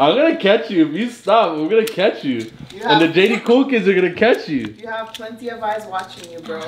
I'm gonna catch you if you stop. We're gonna catch you, You and the JD Cool Kids are gonna catch you. You have plenty of eyes watching you, bro.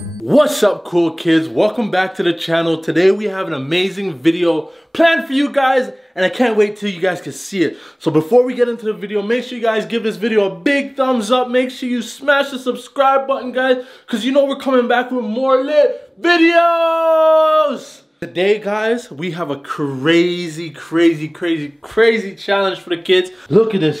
What's up, cool kids? Welcome back to the channel. Today we have an amazing video planned for you guys, and I can't wait till you guys can see it. So before we get into the video, make sure you guys give this video a big thumbs up. Make sure you smash the subscribe button, guys, because you know we're coming back with more lit videos. Today, guys, we have a crazy, crazy, crazy, crazy challenge for the kids. Look at this,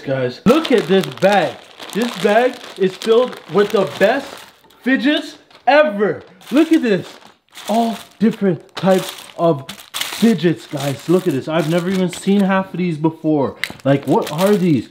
guys. Look at this bag. This bag is filled with the best fidgets ever. Look at this. All different types of fidgets, guys. Look at this. I've never even seen half of these before. Like, what are these?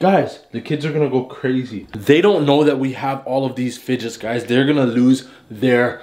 Guys, the kids are gonna go crazy. They don't know that we have all of these fidgets, guys. They're gonna lose their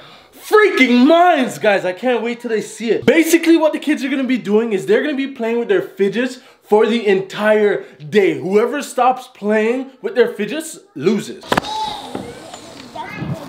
freaking minds, guys. I can't wait till they see it. Basically, what the kids are gonna be doing is they're gonna be playing with their fidgets for the entire day. Whoever stops playing with their fidgets loses.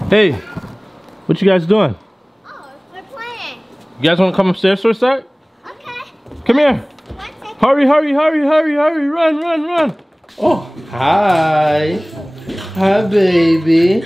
Hey, what you guys doing? Oh, we're playing. You guys wanna come upstairs for a sec? Okay. Come here. One second. Hurry, hurry, hurry, hurry, hurry, run, run, run. Oh, hi. Hi, baby.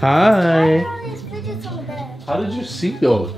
Hi. All these fidgets on the bed. How did you see those?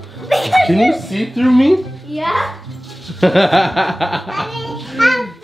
Can you see through me? Yeah.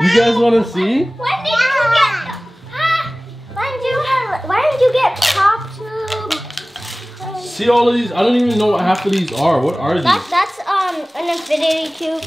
you guys want to see? When did you get? When did you? Why did you get pop tube? See all of these? I don't even know what half of these are. What are That these? that's um an infinity cube.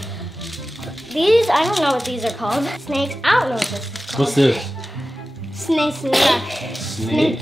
These I don't know what these are called. Snakes. I don't know what this is called. What's this? Snake, snake.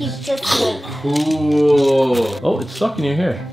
Cool. Oh, it's stuck in your hair.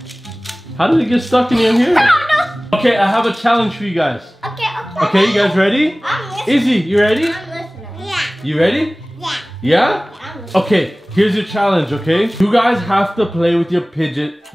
How did it get stuck in your hair? I Okay, I have a challenge for you guys. Okay, okay. Okay, you guys ready? I'm listening. Izzy, you ready? I'm listening. Yeah. You ready? Yeah. Yeah? I'm listening. Okay, here's your challenge, okay? You guys have to play with your pidget.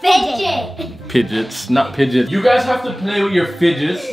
Fidget. Pidgets, not pidget. You guys have to play with your fidgets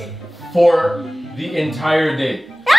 for the entire day. Ah,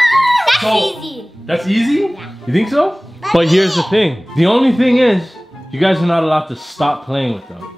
that's So- easy. That's easy? You think so? But here's the thing. The only thing is, you guys are not allowed to stop playing with them.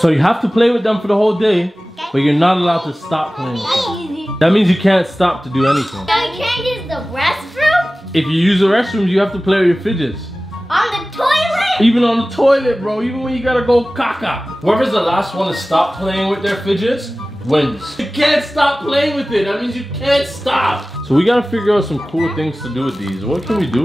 So you have to play with them for the whole day, but you're not allowed to stop playing with them. That means you can't stop to do anything. So you can't use the restroom If you use the restroom, you have to play with your fidgets. on the toilet? Even on the toilet, bro. Even when you gotta go caca. Whoever's the last one to stop playing with their fidgets wins. You can't stop playing with it. That means you can't stop. So we gotta figure out some cool things to do with these. What can we do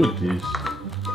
with these?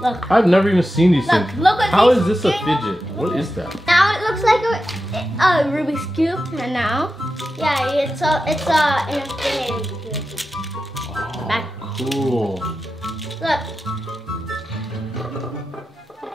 Look. I've never even seen these Look, things. look at How these this a fidget? What is that? Now it looks like a, a Rubik's cube, and now, yeah, it's a it's a an infinity cube. Back. Cool. Look.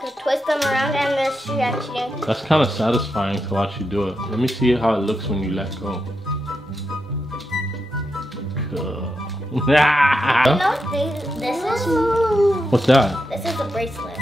You twist them around, and should actually. That's kind of satisfying to watch you do it. Let me see how it looks when you let go. Cool. You know, this, this is What's that? this is a bracelet.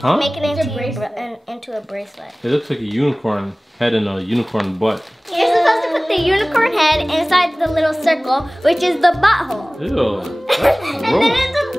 Huh? Make it into a, bra- an, into a bracelet. It looks like a unicorn head and a unicorn butt. You're supposed to put the unicorn head inside the little circle, which is the butthole. Ew. and then it's a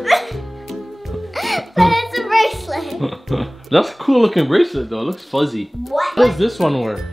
then it's a bracelet. That's a cool looking bracelet though. It looks fuzzy. What? How does this one work?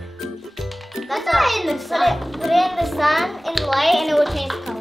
That's not in the sun. Put it, put it in the sun, in the light, and it will change color.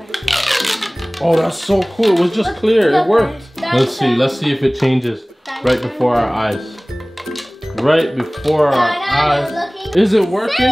Oh, that's so cool. It was just Look, clear. It worked. Let's see. Let's see if it changes right before our eyes. Right before our eyes. Is it working?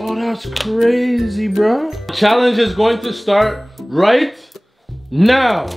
Oh, that's crazy, bro. Challenge is going to start right now.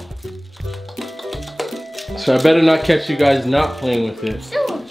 So I better not catch you guys not playing with it.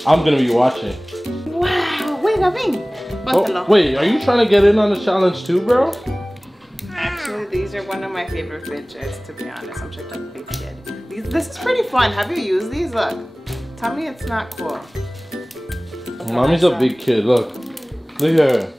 I'm gonna be watching. Wow, wait a minute. Oh, wait, are you trying to get in on the challenge too, bro? Are one of my favorite fidgets, to be honest. I'm such a big kid. These, this is pretty fun. Have you used these? Look. Tell me it's not cool. Mommy's a big kid, look. Look at her.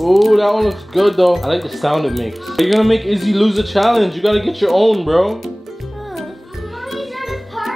Ooh, that one looks good though. I like the sound it makes. You're gonna make Izzy lose a challenge. You gotta get your own, bro.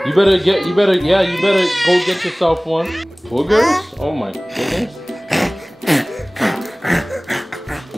You better get, you better, yeah, you better go get yourself one. Boogers? Oh my goodness.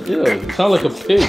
Ew, you sound like a pig.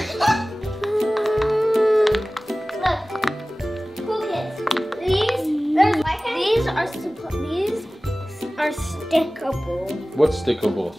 Stickable. What's stickable?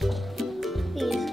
These.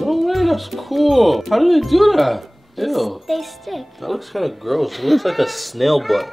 No way, that's cool. How do they do that? Ew. They stick. That looks kind of gross. It looks like a snail butt.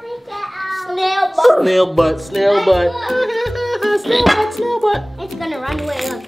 Snail ball. Snail butt, snail butt. snail butt, snail butt. It's gonna run away. Look.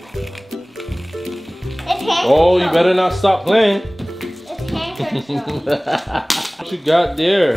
It's hand Oh, you better not stop playing. It's hand what you got there?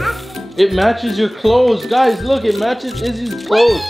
It matches your clothes. Guys, look, it matches Izzy's clothes.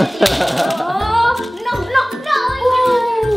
Oh, no, no,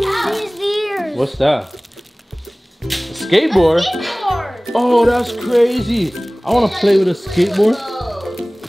no. His ears. What's that? A skateboard? Skateboard. Oh, that's crazy. I want to play with a skateboard.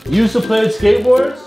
You used to play with skateboards?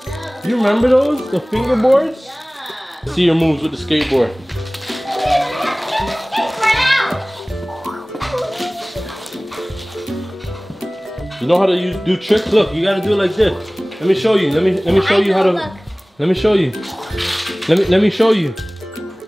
You remember those? The fingerboards? See your moves with the skateboard. You know how to use do tricks? Look, you gotta do it like this. Let me show you. Let me let me show you how to let me show you. Let me let me show you.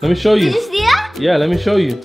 Let me show you. You see? Yeah, let me show you.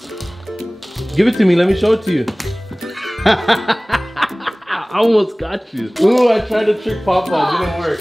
Give it to me. Let me show it to you. I almost got you. Ooh, I tried to trick Papa. It didn't work.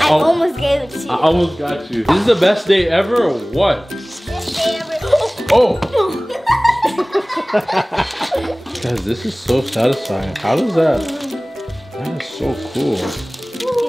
I Oh. almost gave it to you. I almost got you. This is the best day ever or what? Best day ever. Oh! Guys, this is so satisfying. How does that? That is so cool.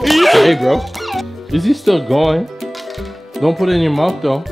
Hey, bro. Is he still going? Don't put it in your mouth, though.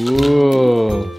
Ooh.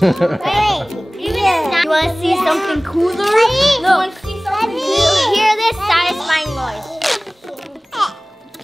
Hey, you want to see something cooler? Look. You want to see something cooler? Hear this satisfying noise.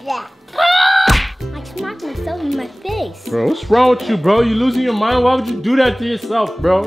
Yeah. I smacked myself in my face. Bro, what's wrong with you, bro? You losing your mind? Why would you do that to yourself, bro?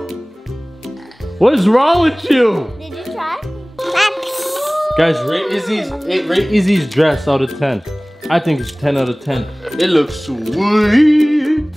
What is wrong with you? You? Guys, rate Izzy's eh, rate Izzy's dress out of 10. I think it's 10 out of 10. It looks sweet.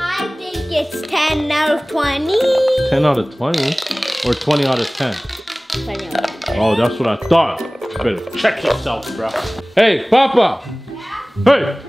I think it's 10 out of 20. 10 out of 20 or 20 out of 10. 20 out of 10. Oh, that's what I thought. Better check yourself, bro. Hey, Papa. Hey.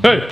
Hey.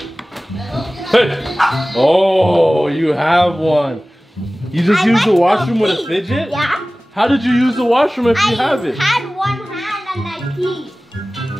Hey. Oh, you have one. You just I use the washroom with a fidget? Yeah. How did you use the washroom if you have it?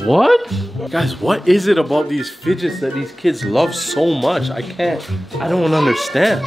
What? Guys, what is it about these fidgets that these kids love so much? I can't, I don't understand.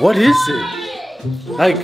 What is it? Like,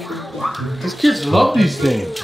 these kids love these things.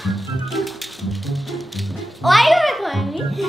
Why are you recording me?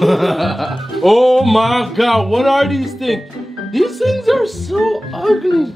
oh my god, what are these things? These things are so ugly.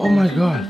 Oh my god.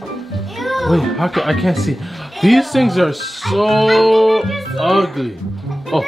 Ew. Wait, how can, I can't see. These things are so ugly. Oh.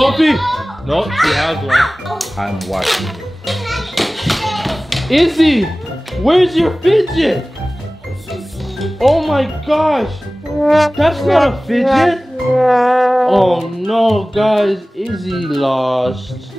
Sophie! No, she has one. I'm watching. Izzy, where's your fidget? Oh my gosh, that's not a fidget. Oh no, guys, Izzy lost.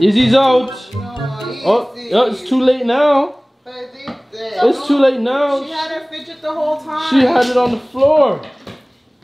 Izzy's out. Oh, oh, it's too late now. It's too late now. She had her fidget the whole time. She had it on the floor.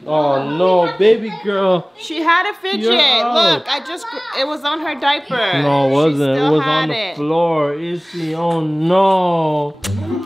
Oh no, baby girl. She had a fidget. You're. Look, I just, it was on her diaper. No, it wasn't. It still was had on the it. floor. Izzy, oh no.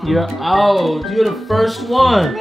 You're out. You're the first one.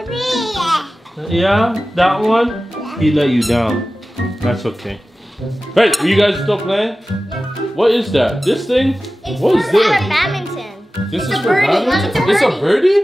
Yeah, that one? He let you down. That's okay. Hey, are you guys still playing? What is that? This thing? It's What is this? badminton. This It's is a for birdie. badminton? It's a birdie? It's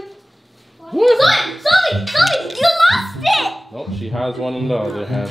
a birdie? What? Zoe, Zoe, Zoe, you lost it. Nope, she has one in the other hand.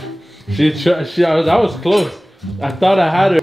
She, she, I was, I was close. I thought I had her.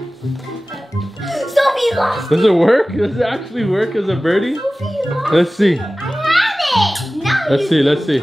Sophie lost Does it work? Does it actually work as a birdie? Sophie lost Let's see. I had it. Now Let's see, let's see.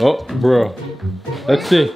Oh, bro. Let's see.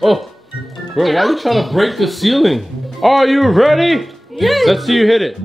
Oh, bro, why are you trying to break the ceiling? Are you ready? Yes. Let's see you hit it.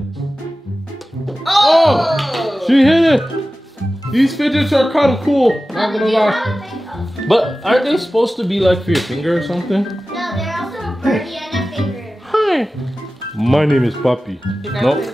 Oh. oh she hit it. These fidgets are kind of cool. Not gonna lie. Oh. But aren't they supposed to be like for your finger or something? No, they're also a birdie and a finger. Hi. My name is Puppy. Nope.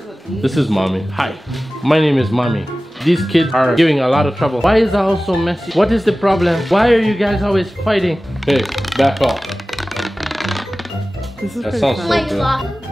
This is mommy. Hi. My name is mommy. These kids are giving a lot of trouble. Why is the house so messy? What is the problem? Why are you guys always fighting? Hey, back off. This is That pretty sounds fun. so good.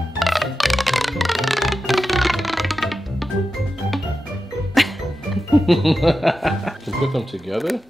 To put them together?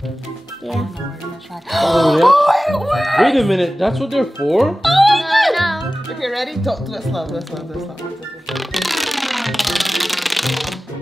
Yeah. We're gonna try. Oh, yeah. Oh, it worked! Wait a minute, that's what they're for? Oh, it No, no. If you're ready, don't do it slow, do it slow, do it slow. One, two, three.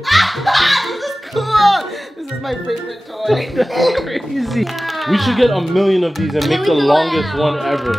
Ah, this is cool! This is my favorite toy. That's crazy. We should get a million of these and then make the longest go one ever.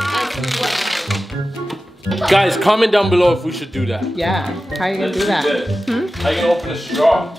Guys, comment down below if we should do that. yeah, how are you gonna do that? Hmm? How you gonna open a straw?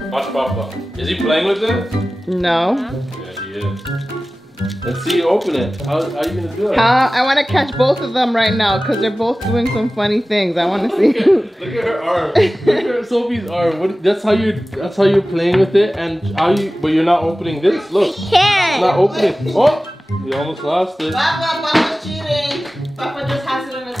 Watch Papa. Is he playing with it? No. Yeah, he is. Let's see you open it. How, how you gonna do it? How, I want to catch both of them right now because they're both doing some funny things. I want to see. at, look at her arm. Look at her, Sophie's arm. What, that's how you. That's how you're playing with it, and how you. But you're not opening this. Look, it's Can't. not opening. Oh, you almost lost it. Papa, Papa's cheating. Papa just has it in his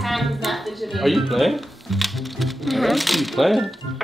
hand. He's not fidgeting. Are you playing? Mm-hmm. Are you playing?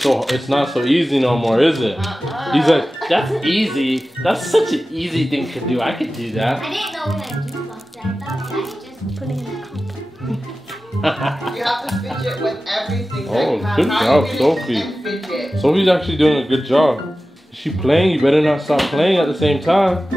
So it's not so easy no more, is it? Uh-uh. He's like, that's easy. That's such an easy thing to do. I could do that. I didn't know we had juice box. I thought I just put it in a cup. You have to fidget with everything. Oh, you good job, Sophie. Sophie's actually doing a good job. Is she playing? You better not stop playing at the same time.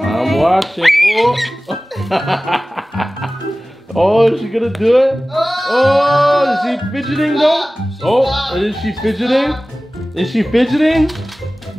I'm watching. Oh, oh is she gonna do it? Oh, oh is she fidgeting though? Oh, is she fidgeting? Is she fidgeting?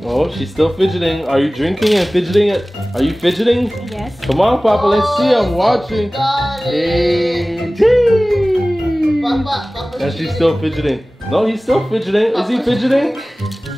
Oh, she's still fidgeting. Are you drinking and fidgeting it? Are you fidgeting? Yes. Come on, Papa, let's see. I'm watching. Got it. Hey, cheese. Papa, And she's still fidgeting. No, he's still fidgeting. Is he fidgeting?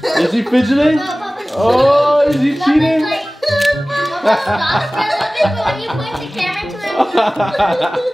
Is he fidgeting? Oh, is he cheating? Like, Papa's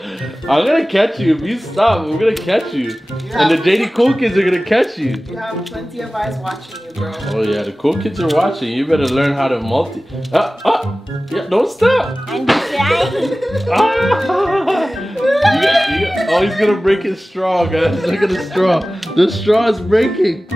but when you point the camera to him, I'm gonna catch you. If you stop, we're gonna catch you. And the JD Cool Kids are gonna catch you. You have plenty of eyes watching you, girl. Oh yeah, the cool kids are watching. You better learn how to multi. Ah, ah. Yeah, don't stop. I'm trying. Ah. You got- you got- oh, he's gonna break his straw, guys. Look at the straw. The straw is breaking.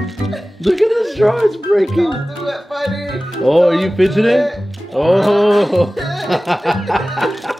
Look at the straw, it's breaking. Don't do it, buddy. Oh, are you fidgeting? Oh.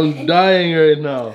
I'm dying right now.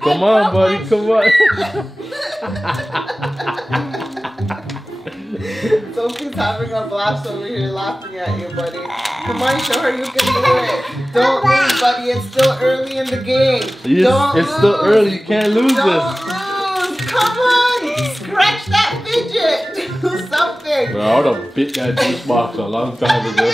Come on, buddy. Come on. Sophie's having a blast over here laughing at you, buddy. Come on, show her you can do it. Don't lose, buddy. It's still early in the game. Yes, Don't it's still early. You can't lose Don't this. lose. Come on. Scratch that fidget. Do something. Bro, I would have bit that juice box a long time ago.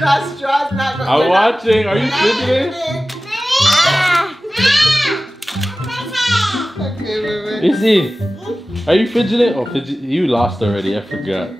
That straw's not going I'm watching. Are you fidgeting? Izzy, are you fidgeting? Oh, fidget. You lost already. I forgot.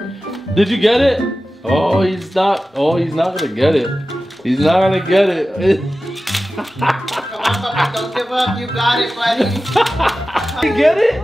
Did you get it? Oh, he's not. Oh, he's not gonna get it. He's not gonna get it. Come on, Papa. Don't give up. You got it, buddy. Did you get it?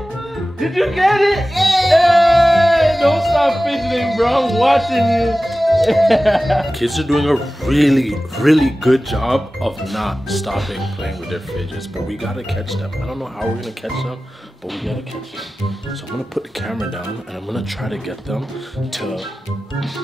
Did you get it? Hey! Don't stop fidgeting, bro. I'm watching you. Kids are doing a really, really good job of not stopping playing with their fidgets, but we gotta catch them. I don't know how we're gonna catch them, but we gotta catch them. So I'm gonna put the camera down and I'm gonna try to get them to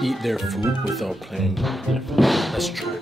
eat their food without playing with their food. Let's try.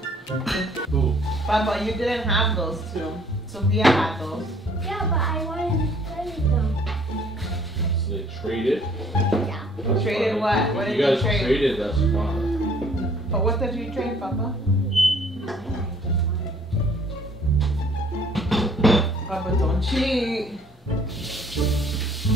Ooh. Papa, you didn't have those two. Sophia had those. Yeah, but I wanted to play with them. So they traded. Yeah. That's Traded funny. what? What you did you guys trade? traded, that's fine. But what did you trade, Papa? Papa, don't cheat.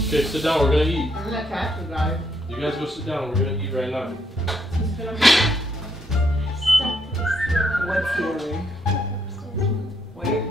Okay, sit down, we're gonna eat. I'm gonna catch you guys. You guys go sit down, we're gonna eat right now. What's healing? Wait.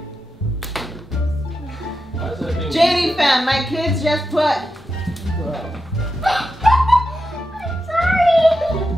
JD fam, my kids just put.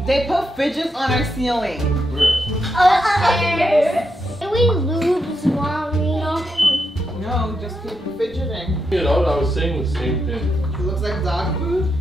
They put fidgets on our ceiling. Where? Upstairs. Can we lose, mommy? No, just keep fidgeting. You know, I was saying the same thing. It looks like dog food.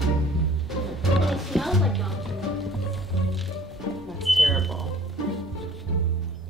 It smells like dog food. That's terrible.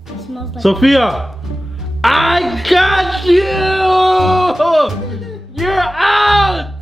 It smells like. Sophia! I got you! You're out!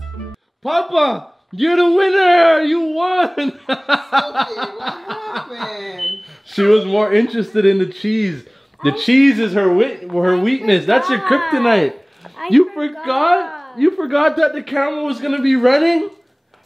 Papa, you're the winner! You won! Okay, what happened? she was more interested in the cheese. The cheese is her wit- her weakness. That's your kryptonite. I You forgot? You forgot that the camera was gonna be running?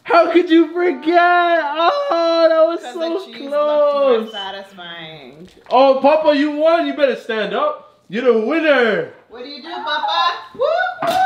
How could you forget? Oh, that was so the cheese looked close. more satisfying. Oh, Papa, you won. You better stand up. You're the winner. What do you do, Papa? Woo woo!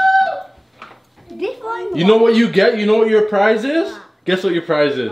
You know what you get? You know what your prize is? Guess what your prize is?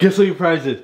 Guess what your prize is?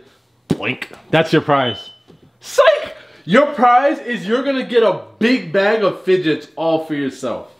Boink. That's your prize. Psych! Your prize is you're gonna get a big bag of fidgets all for yourself.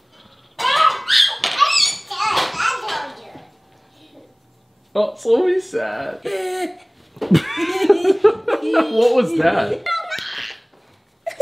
Oh, so sad. what was that?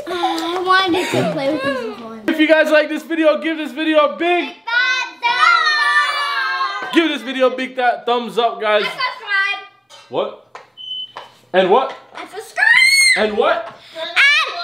I wanted to play with this one. If you guys like this video, give this video a big, give this video a big that thumbs up, guys. Subscribe. What? And what? And subscribe. And what? And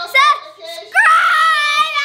subscribe.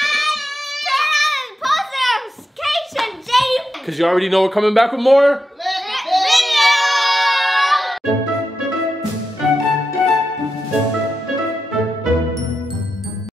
And turn on post notifications. Because you already know we're coming back with more.